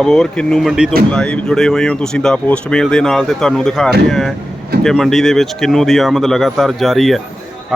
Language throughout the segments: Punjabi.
ਅਬੋਰ ਕਿੰਨੂ ਮੰਡੀ ਤੋਂ ਲਾਈਵ ਜੁੜੇ ਹੋਏ ਹੋ ਤੁਸੀਂ ਦਾ ਪੋਸਟ ਮੇਲ ਦੇ ਨਾਲ ਤੇ ਤੁਹਾਨੂੰ ਦਿਖਾ ਰਹੇ ਹਾਂ ਕਿ ਮੰਡੀ ਦੇ ਵਿੱਚ ਕਿੰਨੂ ਦੀ ਆਮਦ ਲਗਾਤਾਰ ਜਾਰੀ ਹੈ।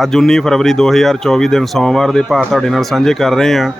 ਅੱਜ 19 ਫਰਵਰੀ 2024 ਦਿਨ ਸੋਮਵਾਰ ਦੇ ਭਾਅ ਤੁਹਾਡੇ ਨਾਲ ਸਾਂਝੇ ਕਰ ਰਹੇ ਹਾਂ।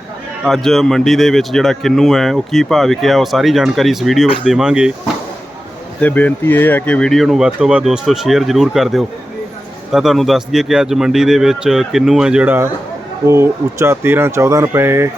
ਅੱਜ ਮੰਡੀ ਦੇ ਵਿੱਚ ਜਿਹੜਾ ਕਿੰਨੂ ਹੈ, ਉਹ ਕੀ ਭਾਅ ਵਿਕਿਆ, ਉਹ ਸਾਰੀ ਜਾਣਕਾਰੀ ਇਸ ਵੀਡੀਓ ਵਿੱਚ ਦੇਵਾਂਗੇ। ਤੇ ਬੇਨਤੀ ਇਹ ਹੈ ਕਿ ਵੀਡੀਓ ਨੂੰ ਵੱਧ ਤੋਂ ਵੱਧ ਦੋਸਤੋ ਸ਼ੇਅਰ ਜ਼ਰੂਰ ਕਰ ਦਿਓ। ਤਾਂ ਤੁਹਾਨੂੰ ਦੱਸ ਦਈਏ ਕਿ ਅੱਜ ਮੰਡੀ ਦੇ ਵਿੱਚ ਕਿੰਨੂ ਹੈ ਜਿਹੜਾ, ਉਹ ਉੱਚਾ 13 14 ਰੁਪਏ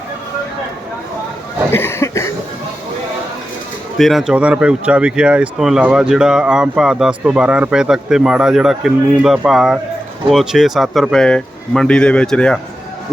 13 14 ਰੁਪਏ ਉੱਚਾ ਵਿਕਿਆ ਇਸ ਤੋਂ ਇਲਾਵਾ ਜਿਹੜਾ ਆਮ ਭਾਅ 10 ਤੋਂ 12 ਰੁਪਏ ਤੱਕ ਤੇ ਮਾੜਾ ਜਿਹੜਾ ਕਿੰਨੂ ਦਾ ਭਾਅ ਉਹ 6 7 ਰੁਪਏ ਮੰਡੀ ਦੇ ਵਿੱਚ ਰਿਹਾ।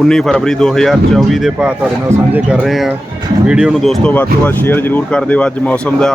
19 ਫਰਵਰੀ 2024 ਦੇ ਭਾਅ ਤੁਹਾਡੇ ਨਾਲ ਸਾਂਝੇ ਕਰ ਰਹੇ ਹਾਂ। ਵੀਡੀਓ ਨੂੰ ਦੋਸਤੋ, ਵੱਧ ਤੋਂ ਵੱਧ ਸ਼ੇਅਰ ਜ਼ਰੂਰ ਕਰ ਦਿਓ। ਅੱਜ ਮੌਸਮ ਦਾ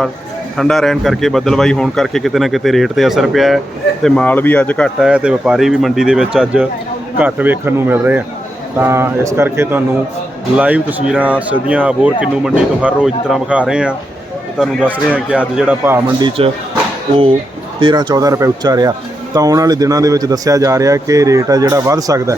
ਠੰਡਾ ਰਹਿਣ ਕਰਕੇ, ਬਦਲਵਾਈ ਹੋਣ ਕਰਕੇ ਕਿਤੇ ਨਾ ਕਿਤੇ ਰੇਟ ਤੇ ਅਸਰ ਪਿਆ ਹੈ ਤੇ ਮਾਲ ਵੀ ਅੱਜ ਘੱਟ ਹੈ ਤੇ ਵਪਾਰੀ ਵੀ ਮੰਡੀ ਦੇ ਵਿੱਚ ਅੱਜ ਘੱਟ ਵੇਖਣ ਨੂੰ ਮਿਲ ਰਹੇ ਆ। ਤਾਂ ਇਸ ਕਰਕੇ ਤੁਹਾਨੂੰ ਲਾਈਵ ਤਸਵੀਰਾਂ ਸਿੱਧੀਆਂ ਅਬੋਰ ਕਿੰਨੂ ਮੰਡੀ ਤੋਂ ਹਰ ਰੋਜ਼ ਦੀ ਤਰ੍ਹਾਂ ਵਿਖਾ ਰਹੇ ਆ ਤੁਹਾਨੂੰ ਦੱਸ ਰਹੇ ਹਾਂ ਕਿ ਅੱਜ ਜਿਹੜਾ ਭਾਅ ਮੰਡੀ 'ਚ ਉਹ 13 14 ਰੁਪਏ ਉੱਚਾ ਰਿਹਾ। ਤਾਂ ਆਉਣ ਵਾਲੇ ਦਿਨਾਂ ਦੇ ਵਿੱਚ ਦੱਸਿਆ ਜਾ ਰਿਹਾ ਕਿ ਰੇਟ ਆ ਜਿਹੜਾ ਵੱਧ ਸਕਦਾ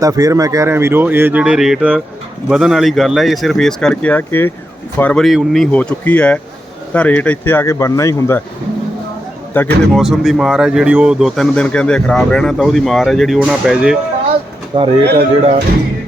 ਤਾਂ ਫਿਰ ਮੈਂ ਕਹਿ ਰਿਹਾ ਵੀਰੋ, ਇਹ ਜਿਹੜੇ ਰੇਟ ਵਧਣ ਵਾਲੀ ਗੱਲ ਹੈ, ਇਹ ਸਿਰਫ ਇਸ ਕਰਕੇ ਆ ਕਿ ਫਰਵਰੀ 19 ਹੋ ਚੁੱਕੀ ਹੈ, ਤਾਂ ਰੇਟ ਇੱਥੇ ਆ ਕੇ ਬਣਨਾ ਹੀ ਹੁੰਦਾ ਤਾਂ ਕਿਤੇ ਮੌਸਮ ਦੀ ਮਾਰ ਹੈ ਜਿਹੜੀ ਉਹ ਦੋ ਤਿੰਨ ਦਿਨ ਕਹਿੰਦੇ ਆ ਖਰਾਬ ਰਹਿਣਾ, ਤਾਂ ਉਹਦੀ ਮਾਰ ਹੈ ਜਿਹੜੀ ਉਹ ਨਾ ਪੈ ਜੇ। ਤਾਂ ਰੇਟ ਆ ਜਿਹੜਾ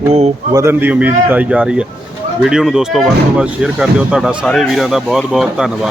ਉਹ ਵਧਣ ਦੀ ਉਮੀਦ ਜਤਾਈ ਜਾ ਰਹੀ ਹੈ। ਵੀਡੀਓ ਨੂੰ ਦੋਸਤੋ ਵੱਧ ਤੋਂ ਵੱਧ ਸ਼ੇਅਰ ਕਰ ਦਿਓ। ਤੁਹਾਡਾ ਸਾਰੇ ਵੀਰਾਂ ਦਾ ਬਹੁਤ ਬਹੁਤ ਧੰਨਵਾਦ।